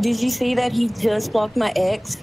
Did you see that he just blocked my ex?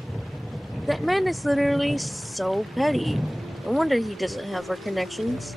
That man is literally so petty. No wonder he doesn't have our connections.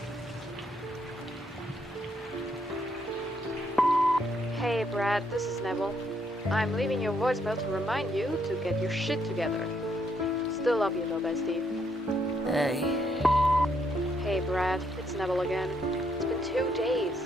Hey Brat, this is Nebel. I'm leaving your voicemail to remind you to get your shit together. Still love you though, bestie. Hey. Hey Brat, it's Nebel again. It's been two days.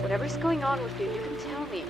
Whatever's going on with you, you can tell me.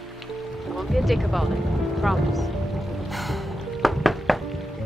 I won't be a dick about it. Promise.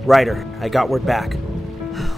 Ryder, I got word back.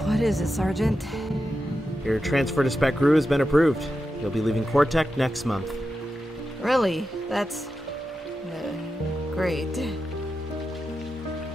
What is it, Sergeant? Your transfer to SpecGru has been approved. You'll be leaving KorTac next month. Really? That's. Uh, great.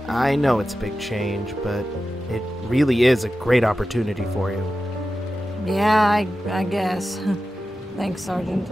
I know it's a big change, but it really is a great opportunity for you. Yeah, I, I guess. Thanks, Sergeant.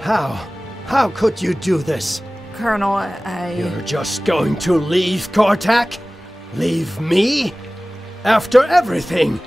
How? How could you do this? Colonel, I. You're just going to leave KorTac? Leave me? After everything?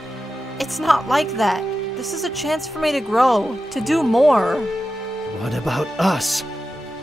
It's not like that. This is a chance for me to grow, to do more. What about us?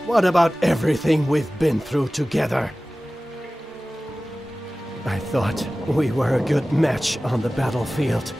What about everything we've been through together? I thought we were a good match on the battlefield.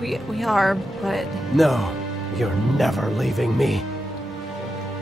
We, we are, but. No, you're never leaving me.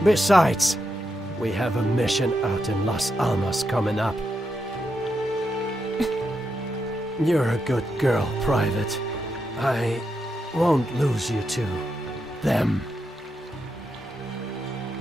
Besides, we have a mission out in Las Almas coming up. You're a good girl, Private. I won't lose you to them.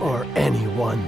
Or anyone